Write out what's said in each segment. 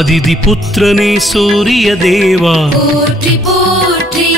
அதிதி புத்திரனே சூரிய தேவா. போற்றி போற்றி.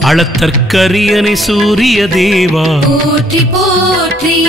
அளத்தற்கரியனே சூரிய தேவா. போற்றி போற்றி.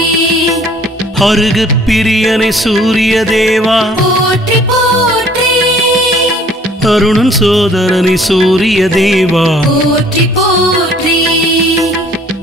அருகு பிரியனே சூரிய தேவா. போற்றி போற்றி. அருணன் சோதரனே சூரிய தேவா. போற்றி போற்றி.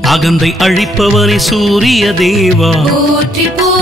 அகந்தை அழிப்பவனே சூரிய தேவா. போற்றி போற்றி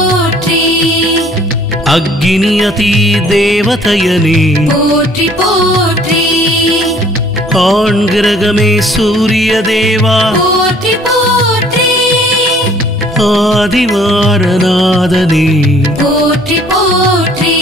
அக்னி அதி தேவதையனே. போற்றி போற்றி. ஆண் கிரகமே சூரிய தேவா. போற்றி போற்றி. ஆதிவாரநாதனே. போற்றி போற்றி.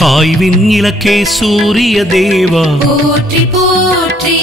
ஆய்வின் இலக்கே சூரிய தேவா. போற்றி போற்றி.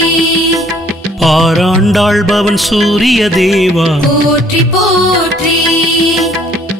ஆராண்டாள்பவன் சூரிய தேவா. போற்றி போற்றி.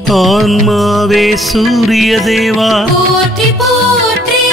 ஆன்மாவே சூரிய தேவா. போற்றி போற்றி.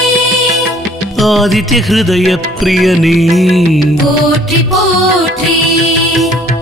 ஆதித்ய ஹிருதய பிரியனே. போற்றி போற்றி.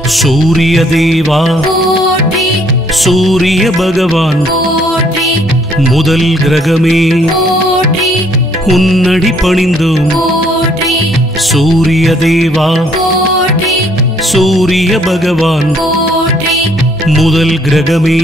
சூரிய தேவா. போற்றி. சூரிய பகவான். போற்றி. முதல் கிரகமே. போற்றி. உன்னடி பணிந்தோம். போற்றி. சூரிய தேவா. போற்றி. சூரிய பகவான். முதல் கிரகமே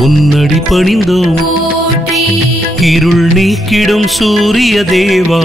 உன்னடி பணிந்தோம். இருள் நீக்கிடும் சூரிய தேவா.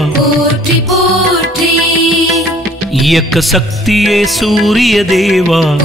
இயக்க சக்தியே சூரிய தேவா.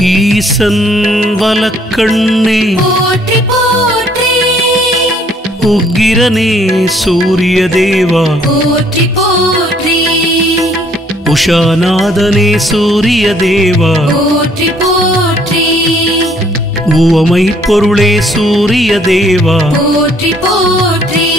ஈசன் வலக்கண்ணே. உக்கிரனே சூரிய தேவா. போற்றி உஷாநாதனே சூரிய தேவா. போற்றி போற்றி. உவமை பொருளே சூரிய தேவா. போற்றி போற்றி.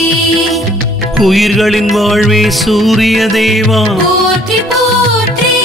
உயிர்களின் வாழ்வே சூரிய தேவா. போற்றி போற்றி.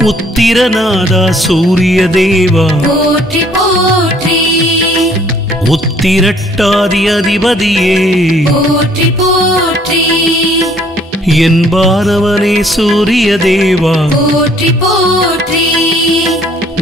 உத்திரநாதா சூரிய தேவா. போற்றி போற்றி. உத்திரட்டாதி அதிபதியே. போற்றி போற்றி. என்பானவனே சூரிய தேவா. போற்றி போற்றி.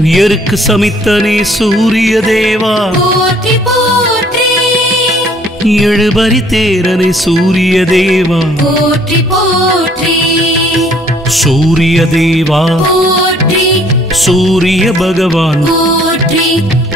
எருக்கு சமித்தனே சூரிய தேவா. போற்றி போற்றி. எழுபரி தேரனே சூரிய தேவா. போற்றி போற்றி. சூரிய தேவா. போற்றி. சூரிய பகவான்.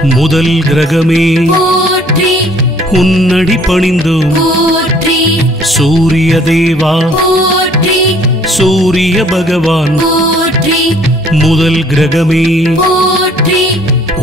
முதல் கிரகமே. போற்றி. உன்னடி பணிந்தோம் சூரிய தேவா சூரிய பகவான் முதல் கிரகமே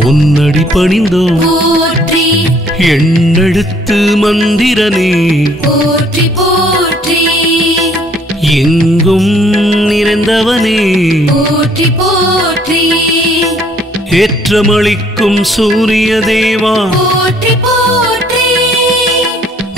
உன்னடி பணிந்தோம் போற்றி. எண்ணெழுத்து மந்திரனே போற்றி போற்றி. எங்கும் நிறைந்தவனே போற்றி போற்றி. ஏற்றமளிக்கும் சூரிய தேவா போற்றி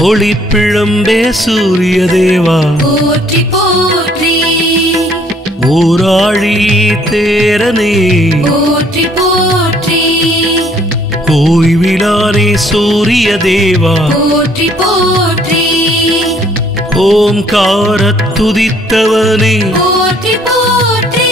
ஒளிப்பிழம்பே சூரிய தேவா போற்றி போற்றி. ஊராழி தேரனே. போற்றி போற்றி. ஓய்விலானே சூரிய தேவா போற்றி போற்றி. ஓம்காரத் துதித்தவனே. போற்றி போற்றி.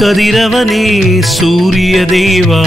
கதிரவனே சூரிய தேவா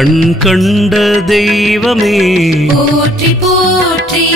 கண் கண்ட தெய்வமே. போற்றி போற்றி.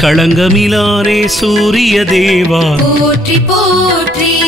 களங்கமிலானே சூரிய தேவா. போற்றி போற்றி.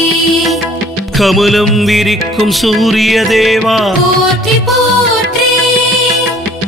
கமலம் விரிக்கும் சூரிய தேவா. போற்றி போற்றி.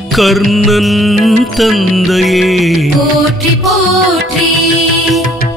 கர்ணன் தந்தையே. போற்றி போற்றி.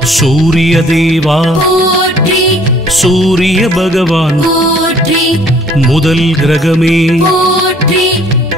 சூரிய தேவா. போற்றி. சூரிய பகவான். போற்றி. முதல் கிரகமே போற்றி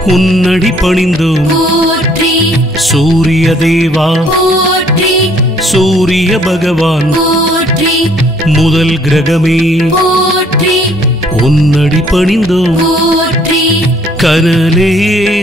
உன்னடி பணிந்தோம் போற்றி சூரிய தேவா போற்றி சூரிய பகவான். போற்றி முதல் கிரகமே போற்றி உன்னடி பணிந்தோம் போற்றி. கனலே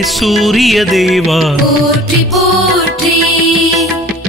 சூரிய தேவா. போற்றி போற்றி.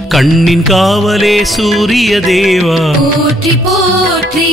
கண்ணின் காவலே சூரிய தேவா. போற்றி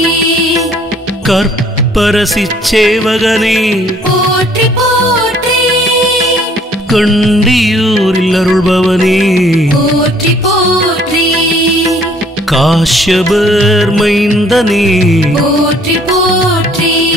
கற்பரசி சேவகனே போற்றி போற்றி. கண்டியூரில் அருள்பவனே. போற்றி போற்றி. காஷ்யபர் மைந்தனே. போற்றி போற்றி.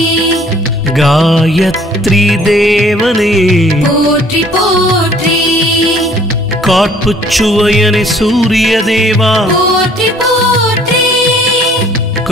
காயத்ரி தேவனே. போற்றி போற்றி. காட்புச் சுவையனே சூரிய தேவா. போற்றி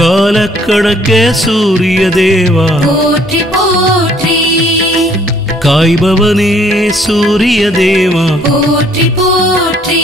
காலக்கணக்கே சூரிய தேவா போற்றி போற்றி. காய்பவனே சூரிய தேவா போற்றி போற்றி.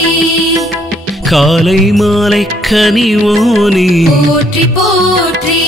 காலை மாலை கனிவோனே போற்றி போற்றி.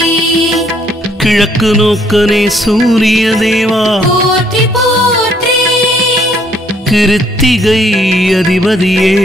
கிழக்கு நோக்கனே சூரிய தேவா போற்றி போற்றி. கிருத்திகை அதிபதியே?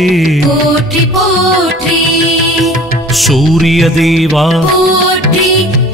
போற்றி போற்றி. சூரிய தேவா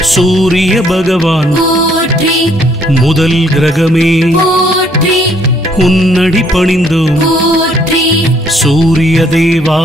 சூரிய பகவான் முதல் கிரகமே உன்னடி பணிந்தோம் சூரிய தேவா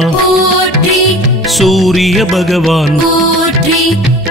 சூரிய பகவான்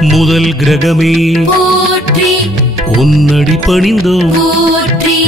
முதல் கிரகமே உன்னடி பணிந்தோம் போற்றி.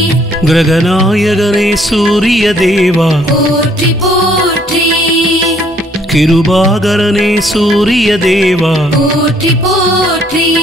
கிரகநாயகனே சூரிய தேவா போற்றி கிருபாகரனே சூரிய தேவா. போற்றி போற்றி.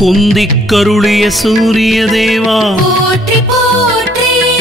குந்திக் கருளிய சூரிய தேவா. போற்றி போற்றி.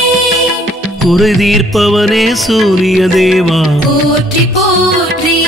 குறை தீர்ப்பவனே சூரிய தேவா. போற்றி போற்றி.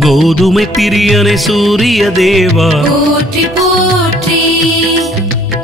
கோதுமை பிரியனே சூரிய தேவா. போற்றி போற்றி.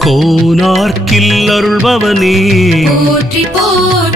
கோனார்க்கில் அருள்பவனே. போற்றி போற்றி.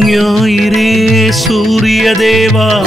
ஞாயிறே சூரிய தேவா.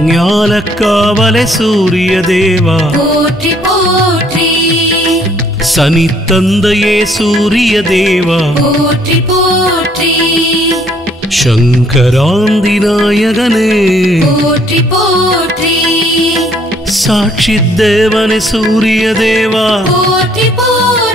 ஞாலக்காவலே சூரிய தேவா. போற்றி போற்றி. சனி தந்தையே சூரிய தேவா. போற்றி போற்றி. சங்கராந்தி நாயகனே. போற்றி போற்றி. சாட்சி தேவனே சூரிய தேவா. போற்றி போற்றி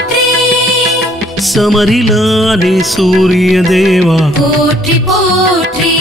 சமரிலானே சூரிய தேவா. போற்றி போற்றி.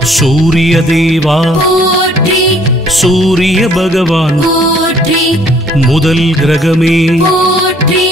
சூரிய தேவா. போற்றி. சூரிய பகவான். போற்றி. முதல் கிரகமே. போற்றி.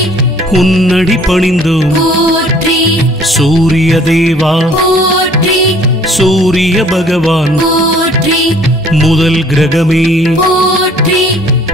உன்னடி பணிந்தோம் போற்றி. சூரிய தேவா. போற்றி. சூரிய பகவான். போற்றி. முதல் கிரகமே. போற்றி.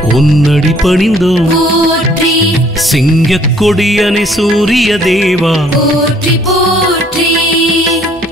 உன்னடி பணிந்தோம் போற்றி. சிங்க கொடியனை சூரிய தேவா போற்றி போற்றி.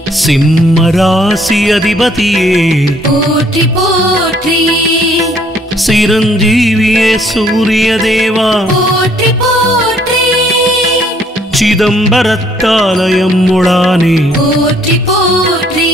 சிம்ம ராசி அதிபதியே. போற்றி போற்றி. சிரஞ்சீவியே சூரிய தேவா போற்றி போற்றி. சிதம்பரத்தாலயம் முழானே. போற்றி போற்றி.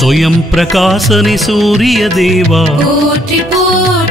சுயம் பிரகாசனி சூரிய தேவா போற்றி போற்றி.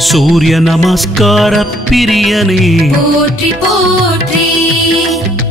சூரிய நமஸ்கார பிரியனே. போற்றி போற்றி.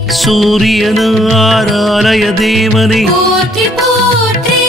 சூரியன ஆராலய தேவனே. போற்றி போற்றி.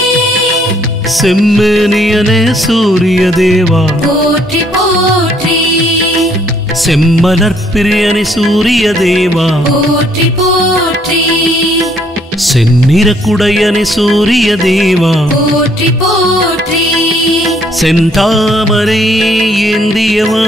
செம்மேனியனே சூரிய தேவா. போற்றி போற்றி. செம்மலர் பிரியனே சூரிய தேவா. போற்றி போற்றி. செந்நிறக்குடையனே சூரிய தேவா. போற்றி போ செந்தாமரை ஏந்தியவா?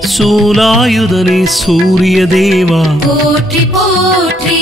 சூலாயுதனே சூரிய தேவா? போற்றி போற்றி.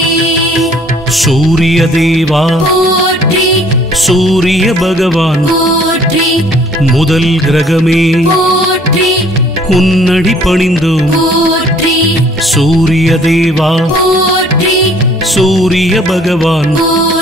சூரிய தேவா? போற்றி. சூரிய பகவான்? போற்றி. முதல் கிரகமே? போற்றி. உன்னடி பணிந்தோம் போற்றி. சூரிய தேவா? போற்றி. சூரிய பகவான்? போற்றி.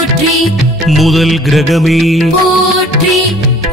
முதல் கிரகமே போற்றி.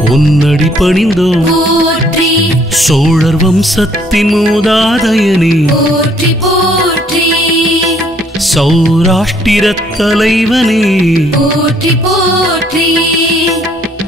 உன்னடி பணிந்தோம் போற்றி. சோழர் வம்சத்தின் மூதாதையனே போற்றி போற்றி. சௌராஷ்டிர தலைவனே போற்றி போற்றி.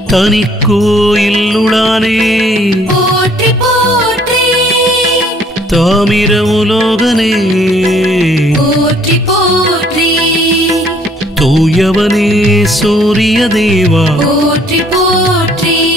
தனி கோயில் உளானே போற்றி போற்றி. தாமிர உலோகனே போற்றி போற்றி. தூயவனே சூரிய தேவா. போற்றி போற்றி.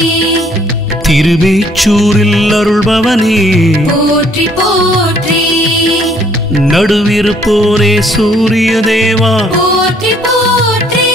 திருமேச்சூரில் அருள்பவனே. போற்றி போற்றி. நடுவிருப்போனே சூரிய தேவா. போற்றி போற்றி.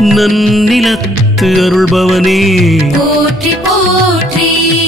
நன்னிலத்து அருள்பவனே. போற்றி போற்றி.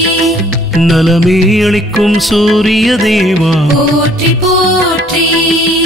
நலமே அளிக்கும் சூரிய தேவா. போற்றி போற்றி.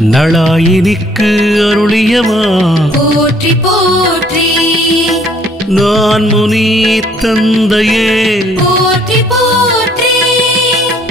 நளாயினிக்கு அருளியவா? போற்றி போற்றி. நான் முனி தந்தையே. போற்றி போற்றி.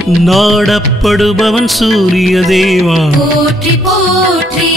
நாடப்படுபவன் சூரிய தேவா. போற்றி போற்றி.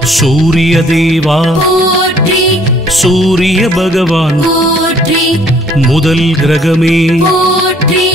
சூரிய தேவா. போற்றி. சூரிய பகவான். போற்றி. முதல் கிரகமே. போற்றி.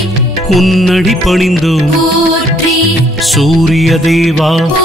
உன்னடி பணிந்தோம். சூரிய தேவா.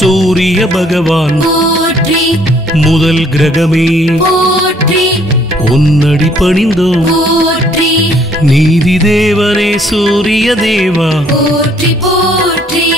சூரிய பகவான். போற்றி. முதல் கிரகமே. போற்றி. உன்னடி பணிந்தோம் போற்றி. நீதி தேவனே சூரிய தேவா. போற்றி போற்றி.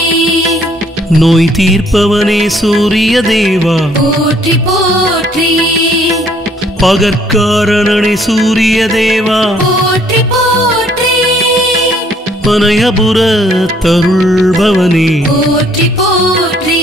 நோய் தீர்ப்பவனே சூரிய தேவா. போற்றி போற்றி. பகற்காரணனே சூரிய தேவா. போற்றி போற்றி. பனயபுர தருள்பவனே. போற்றி போற்றி.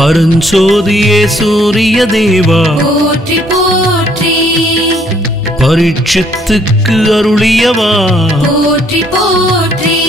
பரஞ்சோதியே சூரிய தேவா. போற்றி போற்றி. பரீட்சித்துக்கு அருளியவா. போற்றி போற்றி.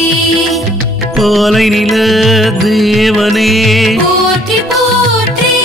பாலை நில தேவனே. போற்றி போற்றி.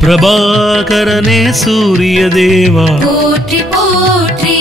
பிரபாகரனே சூரிய தேவா. போற்றி போற்றி.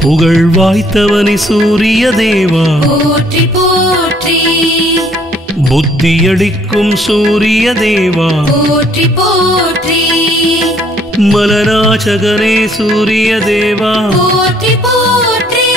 புகழ் வாய்த்தவனே சூரிய தேவா. போற்றி போற்றி புத்தியளிக்கும் சூரிய தேவா போற்றி போற்றி. மலராஜகனே சூரிய தேவா போற்றி போற்றி.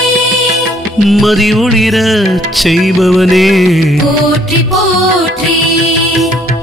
மதி ஒளிரச் செய்பவனே. போற்றி போற்றி.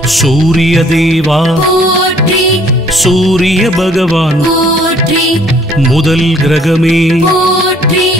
சூரிய தேவா போற்றி. சூரிய பகவான். போற்றி. முதல் கிரகமே. போற்றி.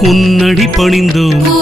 உன்னடி பணிந்தோம்.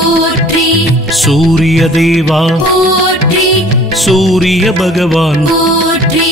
சூரிய தேவா போற்றி சூரிய பகவான் போற்றி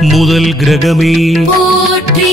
முதல் கிரகமே. போற்றி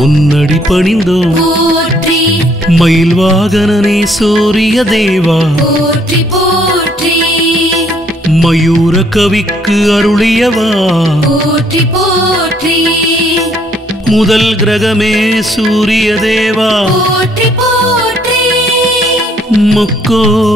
உன்னடி பணிந்தோம். போற்றி. மயில் வாகனனே சூரிய தேவா போற்றி போற்றி. மயூர கவிக்கு அருளியவா. போற்றி போற்றி. முதல் கிரகமே சூரிய தேவா. போற்றி போற்றி முக்கோணக்கோலனே.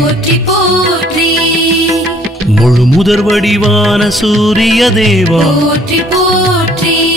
போற்றி போற்றி. முழு முதற் வடிவான சூரிய தேவா. போற்றி போற்றி.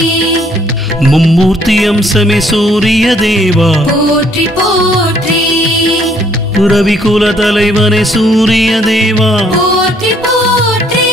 மும்மூர்த்தி அம்சமே சூரிய தேவா. போற்றி போற்றி. ரவிகுல தலைவனே சூரிய தேவா. போற்றி போற்றி.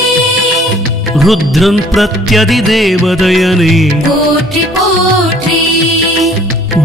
ருத்ரன் பிரத்யதி தேவதயனே. போற்றி போற்றி.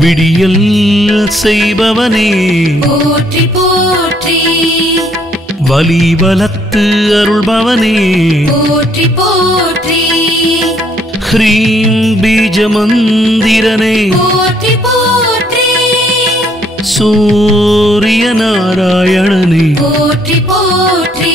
விடியல் செய்பவனே. போற்றி போற்றி. வலி வலத்து அருள்பவனே. போற்றி போற்றி. ஹ்ரீம் பீஜ மந்திரனே போற்றி போற்றி. சூரிய நாராயணனே போற்றி போற்றி.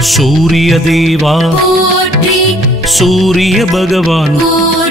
சூரிய தேவா. போற்றி. சூரிய பகவான். போற்றி.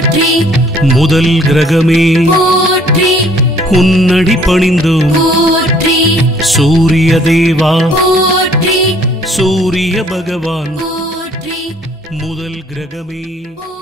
முதல் கிரகமே போற்றி. உன்னடி பணிந்தோம் போற்றி. சூரிய தேவா போற்றி. சூரிய பகவான் போற்றி. முதல் கிரகமே போற்றி